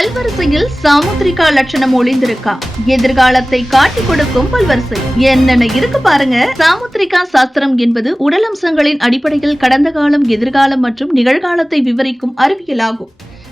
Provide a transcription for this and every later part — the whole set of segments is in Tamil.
பல்வரிசையில் சாமுத்திரிகா லட்சணம் ஒளிந்திருக்கா? எதிர்காலத்தை காட்டிக் கொடுக்கும் பல்வரிசை. என்னென்ன இருக்கு பாருங்க. சாமுத்திரிகா சாஸ்திரம் என்பது உடல் அம்சங்களின் அடிப்படையில் கடந்த காலம் எதிர்காலம் மற்றும் நிகழ்காலத்தை விவரிக்கும் அறிவியலாகும்.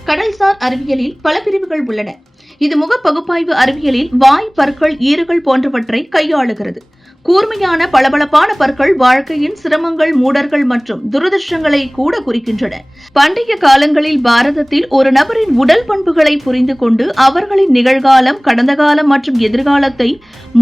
கடல்சார் அறிவியலில் பல பிரிவுகள் உள்ளன. இது முக பகுப்பாய்வு அறிவியலில் வாய் பற்கள் ஈறுகள் போன்றவற்றை கையாளுகிறது. கூர்மையான பளபளப்பான பற்கள் வாழ்க்கையின் சிரமங்கள் மூடர்கள் மற்றும் துரதிருஷ்டங்களை கூட குறிக்கின்றன. பண்டைய காலங்களில் பாரதத்தில் ஒரு நபரின் உடல் பண்புகளை புரிந்து கொண்டு அவர்களின் நிகழ்காலம் கடந்த காலம் மற்றும் எதிர்காலத்தை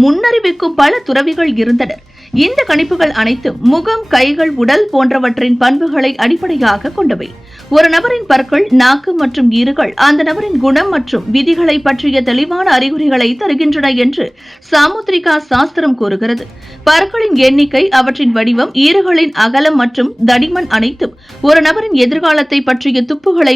முன்னறிவிக்கும் பல துறவிகள் இருந்தனர். இந்த கணிப்புகள் அனைத்தும் முகம் கைகள் உடல் போன்றவற்றின் பண்புகளை அடிப்படையாக கொண்டவை. ஒரு நபரின் பற்கள் நாக்கு மற்றும் ஈறுகள் அந்த நபரின் குணம் மற்றும் விதிகளை பற்றிய தெளிவான அறிகுறிகளை தருகின்றன என்று சாமுத்திரிகா சாஸ்திரம் கூறுகிறது. பற்களின் எண்ணிக்கை அவற்றின் வடிவம் ஈறுகளின் அகலம் மற்றும் தடிமன் அனைத்தும் ஒரு நபரின் எதிர்காலத்தை பற்றிய துப்புகளை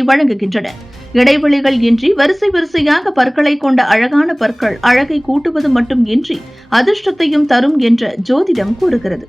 வழங்குகின்றன. இடைவெளிகள் இன்றி வரிசை வரிசையாக பற்களை கொண்ட அழகான பற்கள் அழகை கூட்டுவது மட்டும் இன்றி அதிர்ஷ்டத்தையும் தரும் என்ற ஜோதிடம் கூறுகிறது.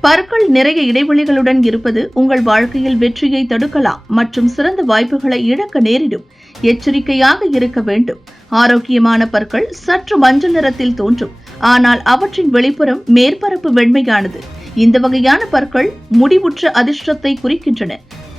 பற்கள் நிறைய இடைவெளிகளுடன் இருப்பது உங்கள் வாழ்க்கையில் வெற்றியை தடுக்கலாம் மற்றும் சிறந்த வாய்ப்புகளை இழக்க நேரிடும். எச்சரிக்கையாக இருக்க வேண்டும். ஆரோக்கியமான பற்கள் சற்று மஞ்சள் நிறத்தில் தோன்றும். ஆனால் அவற்றின் வெளிப்புறம் மேற்பரப்பு வெண்மையானது. இந்த வகையான பற்கள் முடிவுற்ற அதிர்ஷ்டத்தை குறிக்கின்றன.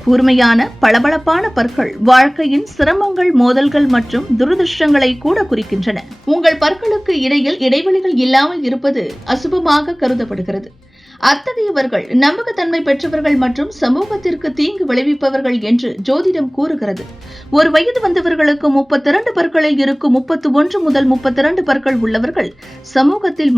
கூர்மையான பளபளப்பான பற்கள் வாழ்க்கையின் சிரமங்கள் மோதல்கள் மற்றும் துரதிருஷ்டங்களை கூட குறிக்கின்றன. உங்கள் பற்களுக்கு இடையில் இடைவெளிகள் இல்லாமல் இருப்பது அசுபமாக கருதப்படுகிறது. அத்தகையவர்கள் நம்பகத்தன்மை பெற்றவர்கள் மற்றும் சமூகத்திற்கு தீங்கு விளைவிப்பவர்கள் என்று ஜோதிடம் கூறுகிறது. ஒரு வயது வந்தவர்களுக்கு முப்பத்திரண்டு பற்களில் இருக்கும் முப்பத்து ஒன்று முதல் முப்பத்திரண்டு பற்கள் உள்ளவர்கள் சமூகத்தில்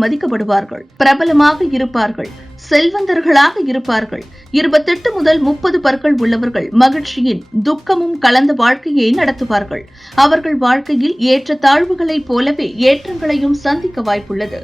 மதிக்கப்படுவார்கள். பிரபலமாக இருப்பார்கள். செல்வந்தர்களாக இருப்பார்கள். இருபத்தெட்டு முதல் முப்பது பற்கள் உள்ளவர்கள் மகிழ்ச்சியின் துக்கமும் கலந்த வாழ்க்கையை நடத்துவார்கள். அவர்கள் வாழ்க்கையில் ஏற்ற தாழ்வுகளைப் போலவே ஏற்றங்களையும் சந்திக்க வாய்ப்புள்ளது.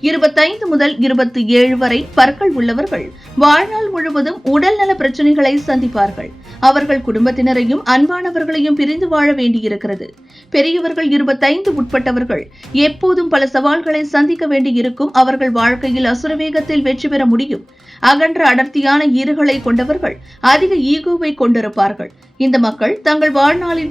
இருபத்தைந்து முதல் இருபத்தி ஏழு வரை பற்கள் உள்ளவர்கள் வாழ்நாள் முழுவதும் உடல்நல பிரச்சனைகளை சந்திப்பார்கள். அவர்கள் குடும்பத்தினரையும் அன்பானவர்களையும் பிரிந்து வாழ வேண்டியிருக்கிறது. பெரியவர்கள் இருபத்தைந்து உட்பட்டவர்கள் எப்போதும் பல சவால்களை சந்திக்க வேண்டியிருக்கும் அவர்கள் வாழ்க்கையில் அசுரவேகத்தில் வெற்றி பெற முடியும். அகன்ற அடர்த்தியான ஈறுகளை கொண்டவர்கள் அதிக ஈகோவை கொண்டிருப்பார்கள். இந்த மக்கள் தங்கள் வாழ்நாளின்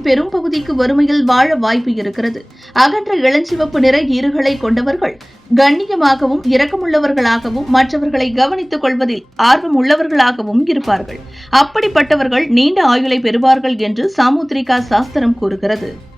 பெரும் பகுதிக்கு வறுமையில் வாழ வாய்ப்பு இருக்கிறது. அகன்ற இளஞ்சிவப்பு நிற ஈறுகளை கொண்டவர்கள் கண்ணியமாகவும் இரக்கமுள்ளவர்களாகவும் மற்றவர்களை கவனித்துக் கொள்வதில் ஆர்வம் உள்ளவர்களாகவும் இருப்பார்கள். அப்படிப்பட்டவர்கள் நீண்ட ஆயுளை பெறுவார்கள் என்று சாமுத்திரிகா சாஸ்திரம் கூறுகிறது.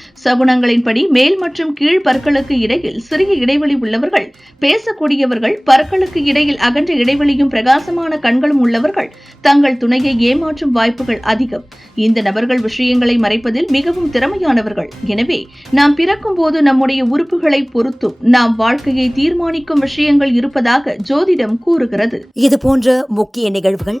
சகுனங்களின்படி மேல் மற்றும் கீழ் பற்களுக்கு இடையில் சிறிய இடைவெளி உள்ளவர்கள் பேசக்கூடியவர்கள் பற்களுக்கு இடையில் அகன்ற இடைவெளியும் பிரகாசமான கண்களும் உள்ளவர்கள் தங்கள் துணையை ஏமாற்றும் வாய்ப்புகள் அதிகம். இந்த நபர்கள் விஷயங்களை மறைப்பதில் மிகவும் திறமையானவர்கள். எனவே நாம் பிறக்கும் போது நம்முடைய உறுப்புகளை பொறுத்தும் நாம் வாழ்க்கையை தீர்மானிக்கும் விஷயங்கள் இருப்பதாக ஜோதிடம் கூறுகிறது. இது போன்ற முக்கிய நிகழ்வுகள்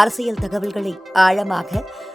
அரசியல் தகவல்களை ஆழமாக